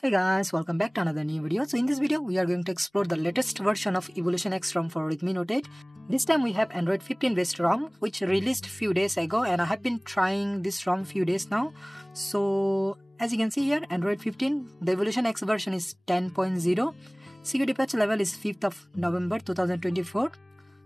Hey guys, welcome back to another new video. So in this video, we are going to explore the latest version of Evolution X ROM for Redmi Note 8. This time we have Android 15 based ROM, which released few days ago and I have been trying this ROM few days now. So as you can see here, Android 15, the Evolution X version is 10.0. Security patch level is 5th of November 2024.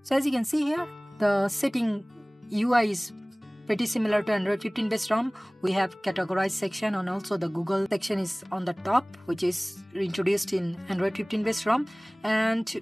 So as you can see here, the setting UI is pretty similar to Android 15 based ROM. We have categorized section and also the Google section is on the top, which is introduced in Android 15 based ROM. And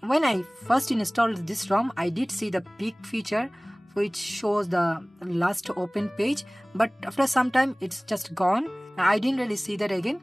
when I first installed this ROM, I did see the peek feature which shows the last open page, but after some time it's just gone. I didn't really see that again.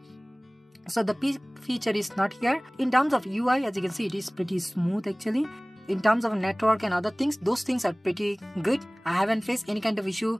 So the peek feature is not here. In terms of UI, as you can see, it is pretty smooth actually in terms of network and other things those things are pretty good. I haven't faced any kind of issue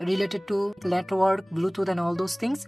related to network bluetooth and all those things.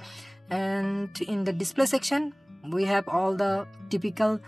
And in the display section we have all the typical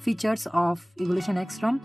features of evolution x rom.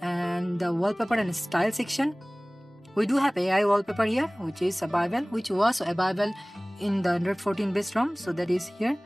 And the wallpaper and style section. We do have ai wallpaper here which is available which was available in the android 14 based rom. So that is here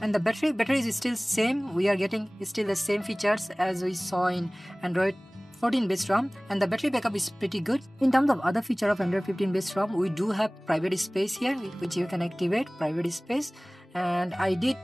and the battery battery is still same we are getting still the same features as we saw in android 14 based ROM and the battery backup is pretty good. In terms of other feature of Android 15 based ROM, we do have private space here which you can activate private space and I did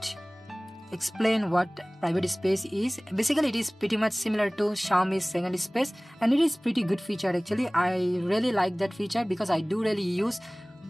explain what private space is. Basically it is pretty much similar to Xiaomi's second space and it is pretty good feature actually. I really like that feature because I do really use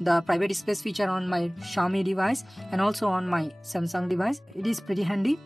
the private space feature on my Xiaomi device and also on my Samsung device. It is pretty handy.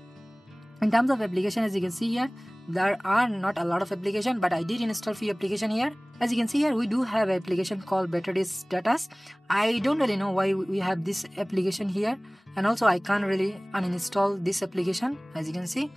In terms of application, as you can see here, there are not a lot of application, but I did install few application here. As you can see here, we do have an application called Better Status. I don't really know why we have this application here, and also I can't really uninstall this application, as you can see.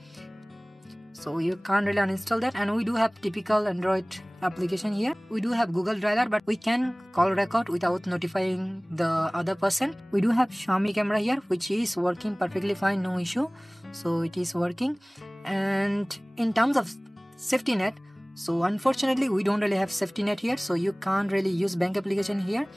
So you can't really uninstall that, and we do have typical Android application here. We do have Google Dialer, but we can call record without notifying the other person. We do have Xiaomi camera here, which is working perfectly fine, no issue. So it is working. And in terms of safety net, so unfortunately we don't really have safety net here, so you can't really use bank application here.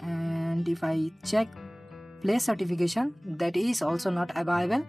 And if I check play certification, that is also not available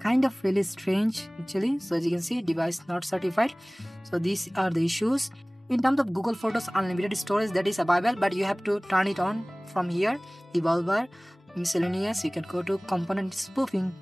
kind of really strange actually. So as you can see device not certified. So these are the issues. In terms of google photos unlimited storage that is available but you have to turn it on from here evolver miscellaneous. You can go to component spoofing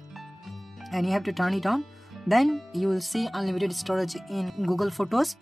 and you have to turn it on. Then you will see unlimited storage in google photos.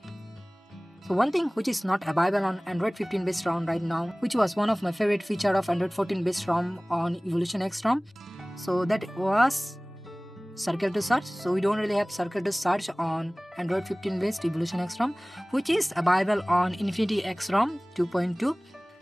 So one thing which is not available on Android 15 based ROM right now, which was one of my favorite feature of Android 14 based ROM on Evolution X ROM. So that was circle to search. So we don't really have circle to search on android 15 based evolution x rom which is available on infinity x rom 2.2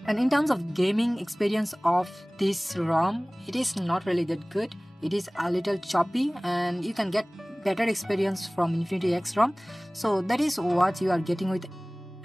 and in terms of gaming experience of this rom it is not really that good. It is a little choppy and you can get better experience from infinity x rom. So that is what you are getting with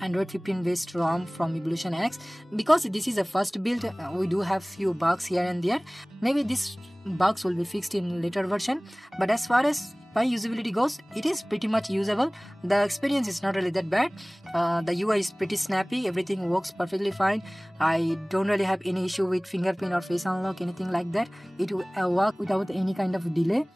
Android 15 based ROM from Evolution X. Because this is a first build, uh, we do have few bugs here and there. Maybe these bugs will be fixed in later version. But as far as my usability goes, it is pretty much usable. The experience is not really that bad. Uh, the UI is pretty snappy. Everything works perfectly fine. I don't really have any issue with fingerprint or face unlock, anything like that. It will uh, work without any kind of delay.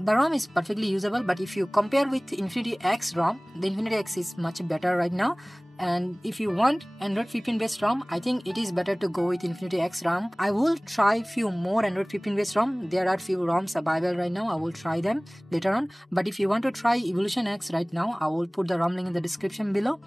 The ROM is perfectly usable, but if you compare with Infinity X ROM, the Infinity X is much better right now and if you want android 15 based rom i think it is better to go with infinity x rom. I will try few more android 15 based rom. There are few roms available right now. I will try them later on. But if you want to try evolution x right now i will put the rom link in the description below.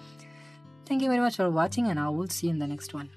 Thank you very much for watching and i will see you in the next one